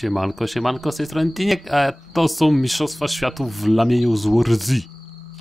Siemanko, siemanko, z tej strony Tiniek, a to są Mistrzostwa Światu w lamieniu z Warzy.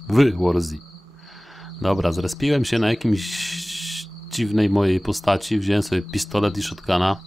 W Warzy. Dobra, zrespiłem się na jakimś dziwnej mojej postaci, wziąłem sobie pistolet i shotguna.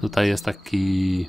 Tutaj jest taki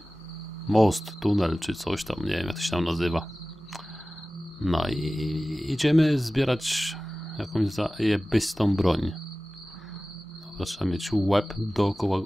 most, tunel czy coś tam, nie wiem jak to się tam nazywa. No i idziemy zbierać jakąś zajebistą broń. Dobra, trzeba mieć łeb dookoła,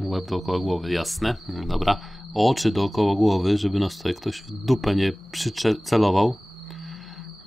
łeb dookoła głowy, jasne. Dobra, oczy dookoła głowy, żeby nas tutaj ktoś w dupę nie przycelował.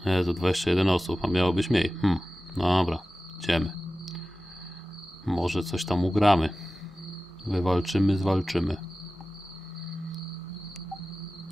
Jezu, 21 osób, a miało być mniej. Hmm, dobra, idziemy. Może coś tam ugramy. Wywalczymy, zwalczymy.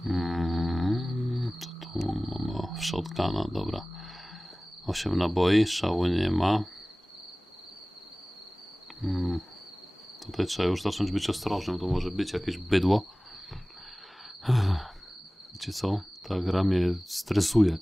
Mm, co tu mamy? O, shotguna, dobra. 8 naboi, szału nie ma. Hmm. Tutaj trzeba już zacząć być ostrożnym, to może być jakieś bydło. Wiecie co? Ta gra mnie stresuje.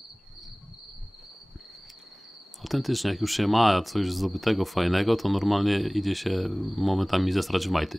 Autentycznie, jak już się ma coś zdobytego, fajnego, to normalnie idzie się momentami zesrać w majty.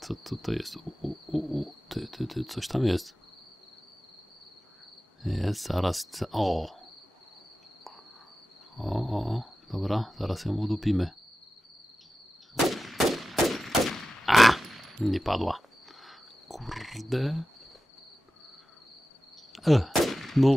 Co tutaj jest? U, u, u, ty, ty, ty, coś tam jest. Jest, zaraz. O! O, o, dobra, zaraz ją udupimy. A! Nie padła. Kurde. E, no.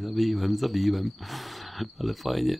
zabiłem, zabiłem. Ale fajnie.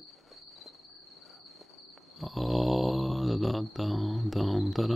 O, da, da, da, da, da.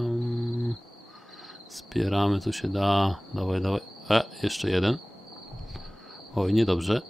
Spieramy co się da. Dawaj, dawaj. E, jeszcze jeden. Oj, niedobrze.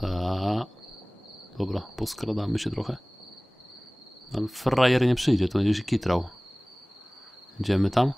Ta. Dobra, poskradamy się trochę. Ale frajer nie przyjdzie, to będzie się kitrał. Idziemy tam?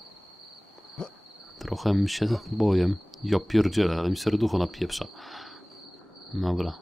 Trochę się boję. Ja pierdzielę, ale mi serducho napieprza. Dobra.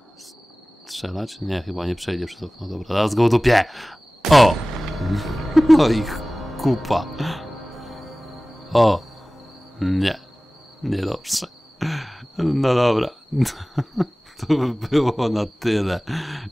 Strzelać? Nie, chyba nie przejdzie przez okno. Dobra, zaraz go udupię! O! No i kupa. O! Nie. Niedobrze. No dobra. To by było na tyle,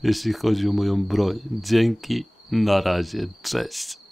jeśli chodzi o moją broń. Dzięki, na razie, cześć.